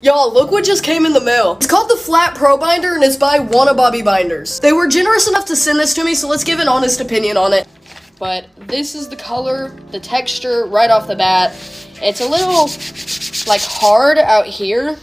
Y'all, look what just came in the mail. It's called the Flat Pro Binder and it's by Wonababi Binders. They were generous enough to send this to me, so let's give an honest opinion on it. But this is the color, the texture right off the bat. It's a little like hard out here,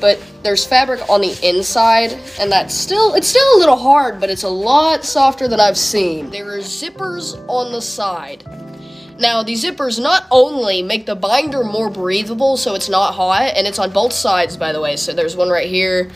but there's fabric on the inside and that's still it's still a little hard, but it's a lot softer than I've seen. There are zippers on the side. Now, these zippers not only make the binder more breathable so it's not hot, and it's on both sides, by the way. So there's one right here,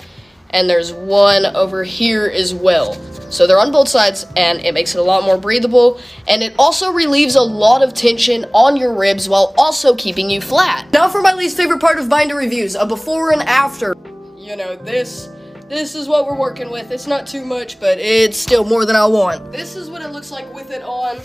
and there's one over here as well. So they're on both sides, and it makes it a lot more breathable, and it also relieves a lot of tension on your ribs while also keeping you flat. Now for my least favorite part of binder reviews, a before and after. You know, this this is what we're working with. It's not too much, but it's still more than I want. This is what it looks like with it on.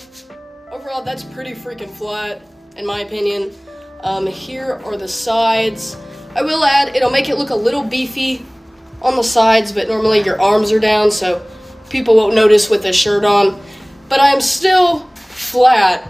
Overall, that's pretty freaking flat, in my opinion. Um, here are the sides. I will add, it'll make it look a little beefy on the sides, but normally your arms are down, so people won't notice with a shirt on. But I'm still flat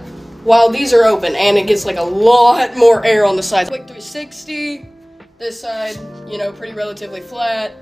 while these are open, and it gets like a lot more air on the sides. Quick 360, this side, you know, pretty relatively flat.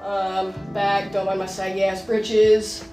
Um, back, don't mind my saggy ass britches.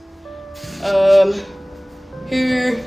Um, here,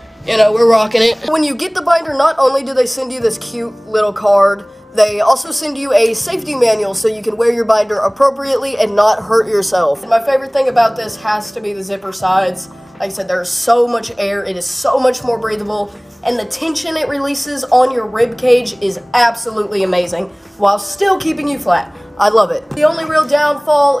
you know, we're rocking it. When you get the binder, not only do they send you this cute little card, they also send you a safety manual so you can wear your binder appropriately and not hurt yourself. My favorite thing about this has to be the zipper sides. Like I said, there's so much air, it is so much more breathable, and the tension it releases on your rib cage is absolutely amazing, while still keeping you flat. I love it. The only real downfall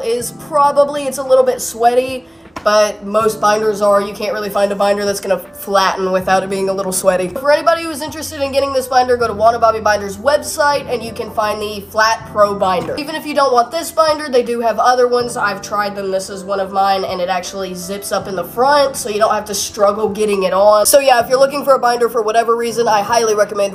is probably it's a little bit sweaty, but most binders are. You can't really find a binder that's going to flatten without it being a little sweaty. For anybody who's interested in getting this binder, go to Wonababi Binders website and you can find the Flat Pro binder. Even if you don't want this binder, they do have other ones. I've tried them. This is one of mine and it actually zips up in the front so you don't have to struggle getting it on. So yeah, if you're looking for a binder for whatever reason, I highly recommend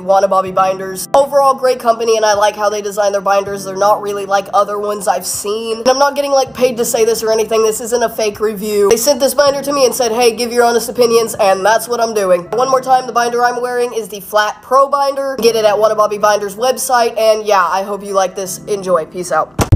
Wonababi Binders. Overall, great company and I like how they design their binders. They're not really like other ones I've seen. And I'm not getting like paid to say this or anything. This isn't a fake review. They sent this binder to me and said, hey, give your honest opinions, and that's what I'm doing. One more time, the binder I'm wearing is the Flat Pro binder. Get it at Wonababi Binders website, and yeah, I hope you like this. Enjoy. Peace out.